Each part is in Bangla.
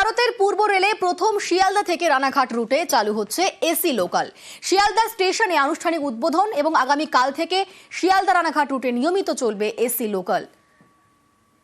ভারতের পূর্ব রেলে প্রথম শিয়ালদা থেকে রানাঘাট রুটে চালু হচ্ছে এসি লোকাল। শিয়ালদা স্টেশনে আনুষ্ঠানিক উদ্বোধন এবং আগামী কাল থেকে শিয়ালদা রানাঘাট রুটে নিয়মিত চলবে এসি লোকাল।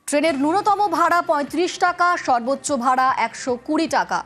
ট্রেনের ন্যূনতম ভাড়া পঁয়ত্রিশ টাকা, সর্বোচ্চ ভাড়া একশো কুড়ি টাকা।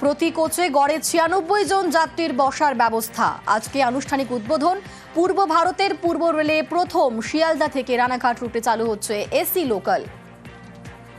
প্রতি কোচে গড়ে ছিয়ানব্বই জন যাত্রীর বসার ব্যবস্থা। আজকে আনুষ্ঠানিক উদ্বোধন পূর্ব ভারতের পূর্ব রেলে প্রথম শিয়ালদা থেকে রানাঘাট রুটে চালু হচ্ছে এসি লোকাল।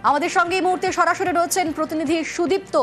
আমাদের সঙ্গে এই মুহূর্তে সরাসরি রয়েছেন প্রতিনিধি সুদীপ্ত।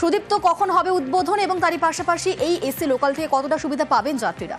সুদীপ্ত, কখন হবে উদ্বোধন এবং তারই পাশাপাশি এই এসি লোকাল থেকে কতটা সুবিধা পাবেন যাত্রীরা?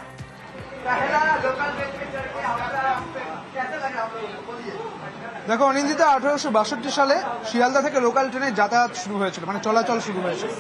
দেখো, অনিন্দিতা আঠারোশো বাষট্টি সালে শিয়ালদা থেকে লোকাল ট্রেনে যাতায়াত শুরু হয়েছিল মানে চলাচল শুরু হয়েছিল।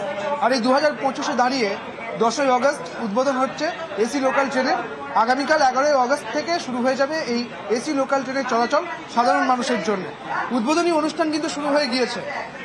আর এই দু হাজার পঁচিশে দাঁড়িয়ে দশই অগস্ট উদ্বোধন হচ্ছে এসি লোকাল ট্রেনের আগামীকাল এগারোই অগস্ট থেকে শুরু হয়ে যাবে এই এসি লোকাল ট্রেনের চলাচল সাধারণ মানুষের জন্য। উদ্বোধনী অনুষ্ঠান কিন্তু শুরু হয়ে গিয়েছে।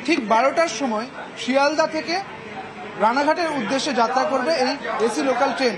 ঠিক বারোটার সময় শিয়ালদা থেকে রানাঘাটের উদ্দেশ্যে যাত্রা করবে এই এসি লোকাল ট্রেন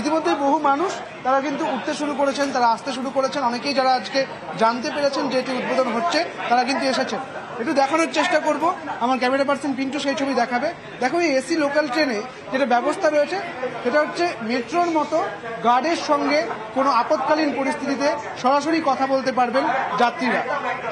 ইতিমধ্যে বহু মানুষ তারা কিন্তু উঠতে শুরু করেছেন, তারা আসতে শুরু করেছেন। অনেকেই যারা আজকে জানতে পেরেছেন যে এটি উদ্বোধন হচ্ছে, তারা কিন্তু এসেছেন। একটু দেখানোর চেষ্টা করব। আমার ক্যামেরা পার্সন পিন্টু সেই ছবি দেখাবে। দেখো এই এসি লোকাল ট্রেনে যেটা ব্যবস্থা রয়েছে, সেটা হচ্ছে মেট্রোর মতো গার্ডের সঙ্গে কোনো আপৎকালীন পরিস্থিতিতে সরাসরি কথা বলতে পারবেন যাত্রীরা।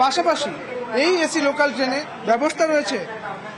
পাশাপাশি এই এসি লোকাল ট্রেনে ব্যবস্থা রয়েছে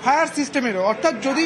ফায়ার সিস্টেমেরও, অর্থাৎ যদি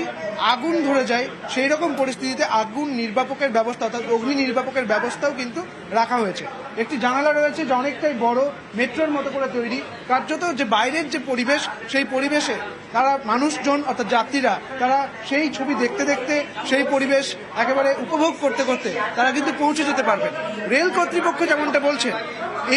আগুন ধরে যায় সেই রকম পরিস্থিতিতে আগুন নির্বাপকের ব্যবস্থা, অর্থাৎ অগ্নি নির্বাপকের ব্যবস্থাও কিন্তু রাখা হয়েছে। একটি জানালা রয়েছে যে অনেকটাই বড়, মেট্রোর মতো করে তৈরি। কার্যত যে বাইরের যে পরিবেশ, সেই পরিবেশে তারা মানুষজন, অর্থাৎ যাত্রীরা, তারা সেই ছবি দেখতে দেখতে, সেই পরিবেশ একেবারে উপভোগ করতে করতে তারা কিন্তু পৌঁছে যেতে পারবেন। রেল কর্তৃপক্ষ যেমনটা বলছে,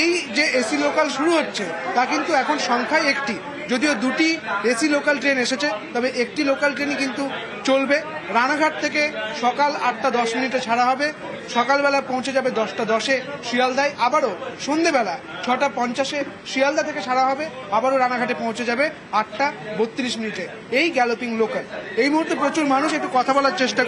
এই যে এসি লোকাল শুরু হচ্ছে, তা কিন্তু এখন সংখ্যায় একটি। যদিও দুটি এসি লোকাল ট্রেন এসেছে, তবে একটি লোকাল ট্রেনই কিন্তু চলবে। রানাঘাট থেকে সকাল আটটা দশ মিনিটে ছাড়া হবে। সকালবেলা পৌঁছে যাবে দশটা দশে শিয়ালদায়। আবারও সন্ধেবেলা ছটা পঞ্চাশে শিয়ালদা থেকে ছাড়া হবে। আবারও রানাঘাটে পৌঁছে যাবে আটটা বত্রিশ মিনিটে। এই গ্যালোপিং লোকাল এই মুহূর্তে প্রচুর মানুষ, একটু কথা বলার চেষ্টা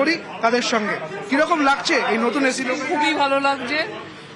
করি তাদের সঙ্গে। কীরকম লাগছে এই নতুন এসি খুবই ভালো লাগছে।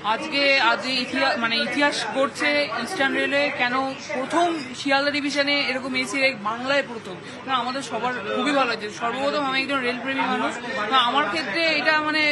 আজকে আজ ইতিহাস মানে ইতিহাস করছে ইস্টার্ন রেলে কেন প্রথম শিয়ালদা ডিভিশনে এরকম এসি বাংলায় প্রথম? আমাদের সবার খুবই ভালো লাগছে। সর্বপ্রথম আমি একজন রেলপ্রেমী মানুষ। আমার ক্ষেত্রে এটা মানে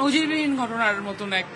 নজিরবিহীন ঘটনার মতন এক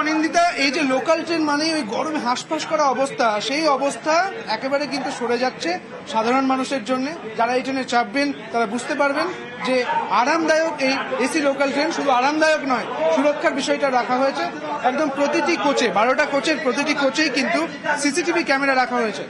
অনিন্দিতা, এই যে লোকাল ট্রেন মানে ওই গরমে হাঁসফাঁস করা অবস্থা। সেই অবস্থা একেবারে কিন্তু সরে যাচ্ছে সাধারণ মানুষের জন্য। যারা এই ট্রেনে চাপবেন, তারা বুঝতে পারবেন। যে আরামদায়ক এই এসি লোকাল ট্রেন শুধু আরামদায়ক নয় সুরক্ষার বিষয়টা রাখা হয়েছে। একদম প্রতিটি কোচে বারোটা কোচের প্রতিটি কোচেই কিন্তু সিসিটিভি ক্যামেরা রাখা হয়েছে।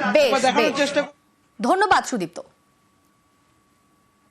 দেখানোর চেষ্টা ধন্যবাদ সুদীপ্ত।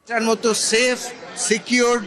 তার মতো সেফ সিকিউর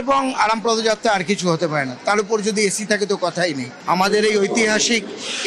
এবং আরামপ্রদ যাত্রা আর কিছু হতে পারে না। তার উপর যদি এসি থাকে তো কথাই নেই। আমাদের এই ঐতিহাসিক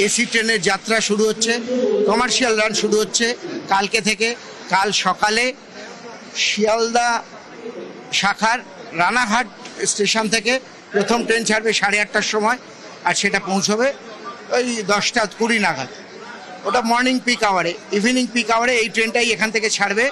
এসি ট্রেনের যাত্রা শুরু হচ্ছে কমার্শিয়াল রান শুরু হচ্ছে। কালকে থেকে কাল সকালে শিয়ালদা শাখার রানাঘাট স্টেশন থেকে প্রথম ট্রেন ছাড়বে সাড়ে আটটার সময়, আর সেটা পৌঁছবে ওই দশটা কুড়ি নাগাদ। ওটা মর্নিং পিক আওয়ারে ইভিনিং পিক আওয়ারে এই ট্রেনটাই এখান থেকে ছাড়বে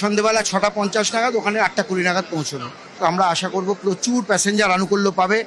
সন্ধেবেলা ছটা পঞ্চাশ নাগাদ, ওখানে আটটা কুড়ি নাগাদ পৌঁছবে। তো আমরা আশা করব প্রচুর প্যাসেঞ্জার আনুকূল্য পাবে।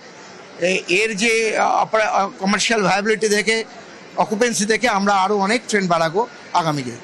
এর যে কমার্শিয়াল ভায়াবিলিটি দেখে অকুপেন্সি দেখে আমরা আরও অনেক ট্রেন বাড়াবো আগামী দিনে।